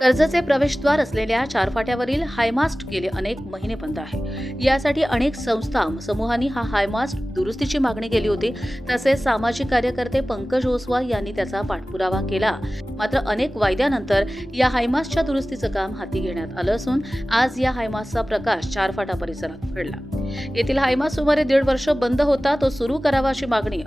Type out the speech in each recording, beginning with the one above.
कर्जचे प्रवेशद्वार असलेल्या चारफाट्यावरील हायमास्ट गेले अनेक महिने बंद आहे. यासाठी अनेक संस्था समूहांनी हा हायमास्ट दुरुस्तीची मागणी केली होती. तसेच सामाजिक कार्यकर्ते पंकज ओसवाल यांनी त्याचा पाठपुरावा केला. मात्र अनेक वायद्यानंतर या हायमास्टच्या दुरुस्तीचं काम हाती घेण्यात आलं असून आज या हायमास्टचा प्रकाश चारफाटा परिसरात घडला येथील हायमास सुमारे दीड वर्ष बंद होता तो सुरू करावा अशी मागणी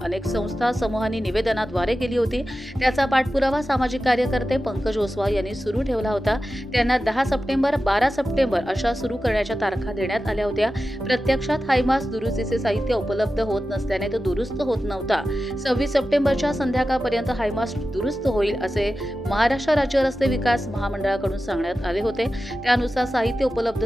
अनेक संस्था समूहांनी निवेदनाद्वारे केली होती. त्याचा पाठपुरावा सामाजिक कार्यकर्ते पंकज ओसवाल यांनी सुरू ठेवला होता. त्यांना दहा सप्टेंबर बारा सप्टेंबर अशा सुरू करण्याच्या तारखा देण्यात आल्या होत्या. प्रत्यक्षात हायमास दुरुस्तीचे साहित्य उपलब्ध होत नसल्याने तो दुरुस्त होत नव्हता. सव्वीस सप्टेंबरच्या संध्याकाळपर्यंत हायमास दुरुस्त होईल असे महाराष्ट्र राज्य रस्ते विकास महामंडळाकडून सांगण्यात आले होते. त्यानुसार साहित्य उपलब्ध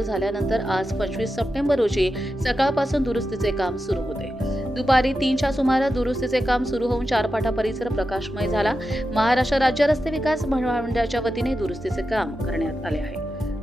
झाल्यानंतर आज पंचवीस सप्टेंबर रोजी सकाळपासून दुरुस्तीचे काम सुरू होते. दुपारी तीनच्या सुमारास दुरुस्तीचे काम सुरू होऊन चारपाटा परिसर प्रकाशमय झाला. महाराष्ट्र राज्य रस्ते विकास महामंडळाच्या वतीने दुरुस्तीचे काम करण्यात आले आहे.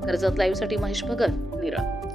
कर्जत लाईव्हसाठी महेश भगत निरा